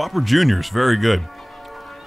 Whopper Jr. is very good.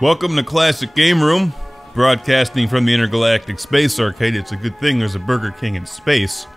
Welcome to Classic Game Room, broadcasting from the Intergalactic Space Arcade. It's a good thing there's a Burger King in space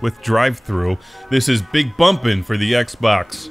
with drive through. This is Big Bumpin' for the Xbox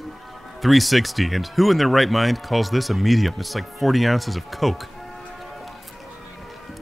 360. And who in their right mind calls this a medium? It's like 40 ounces of Coke.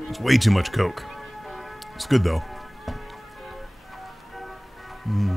It's way too much Coke. It's good though. Hmm.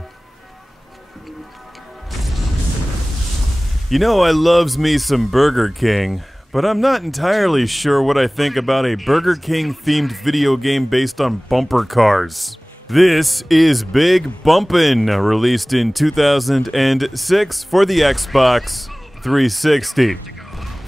You know, I loves me some Burger King, but I'm not entirely sure what I think about a Burger King themed video game based on bumper cars. This is Big Bumpin', released in 2006 for the Xbox 360,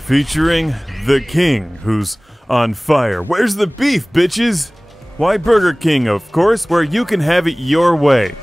featuring the King, who's on fire. Where's the beef, bitches? Why Burger King, of course, where you can have it your way.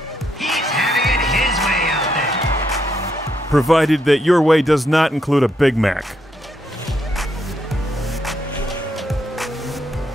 Provided that your way does not include a Big Mac.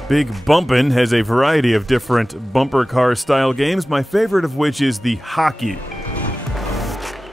Big Bumpin' has a variety of different bumper car style games, my favorite of which is the hockey,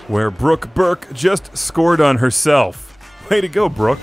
where Brooke Burke just scored on herself. Way to go, Brooke.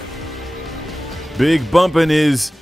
Big Bumpin' is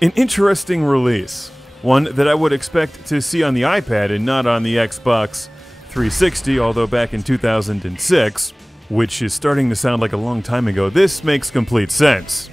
an interesting release, one that I would expect to see on the iPad and not on the Xbox 360, although back in 2006, which is starting to sound like a long time ago, this makes complete sense.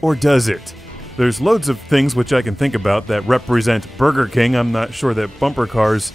Or does it? There's loads of things which I can think about that represent Burger King. I'm not sure that bumper cars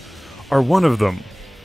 are one of them.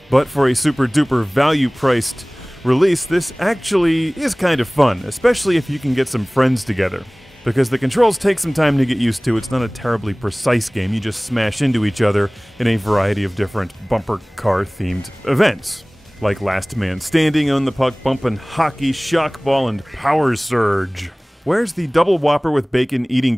But for a super duper value priced release, this actually is kind of fun, especially if you can get some friends together. Because the controls take some time to get used to, it's not a terribly precise game, you just smash into each other in a variety of different bumper car themed events. Like Last Man Standing, On the Puck, Bumpin' Hockey, Shock Ball, and Power Surge. Where's the double whopper with bacon eating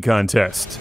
contest?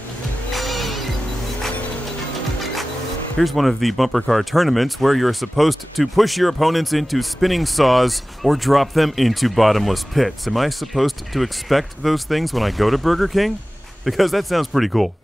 Here's one of the bumper car tournaments where you're supposed to push your opponents into spinning saws or drop them into bottomless pits. Am I supposed to expect those things when I go to Burger King? Because that sounds pretty cool.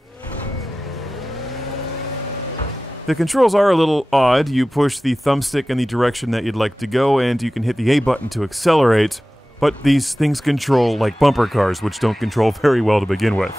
The controls are a little odd. You push the thumbstick in the direction that you'd like to go, and you can hit the A button to accelerate. But these things control like bumper cars, which don't control very well to begin with.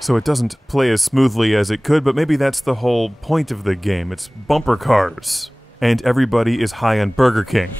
So it doesn't play as smoothly as it could, but maybe that's the whole point of the game. It's bumper cars. And everybody is high on Burger King.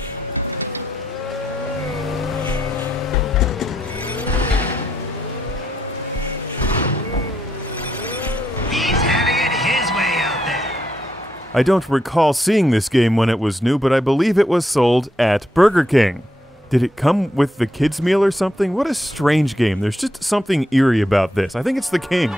I don't recall seeing this game when it was new, but I believe it was sold at Burger King. Did it come with the kids' meal or something? What a strange game. There's just something eerie about this. I think it's the King.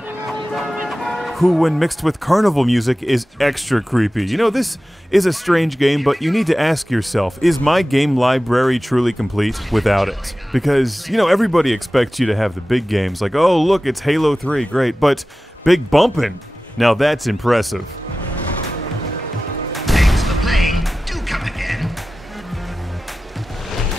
Who, when mixed with carnival music, is extra creepy. You know, this is a strange game, but you need to ask yourself is my game library truly complete without it? Because, you know, everybody expects you to have the big games, like, oh, look, it's Halo 3, great, but Big Bumpin', now that's impressive.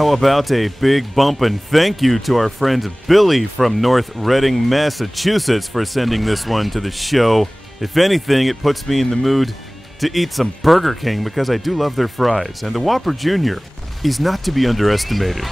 How about a big bump and thank you to our friend Billy from North Reading, Massachusetts for sending this one to the show. If anything, it puts me in the mood to eat some Burger King because I do love their fries, and the Whopper Jr. is not to be underestimated.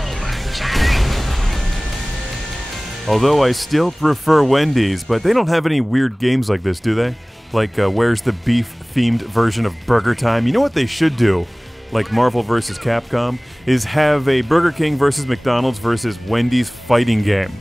Although I still prefer Wendy's, but they don't have any weird games like this, do they? Like, uh, where's the beef themed version of Burger Time? You know what they should do? Like Marvel vs. Capcom, is have a Burger King versus McDonald's versus Wendy's fighting game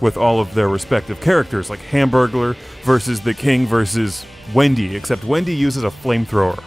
with all of their respective characters, like Hamburglar versus the King versus Wendy, except Wendy uses a flamethrower.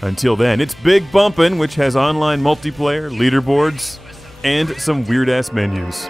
Until then, it's Big Bumpin', which has online multiplayer, leaderboards, and some weird ass menus.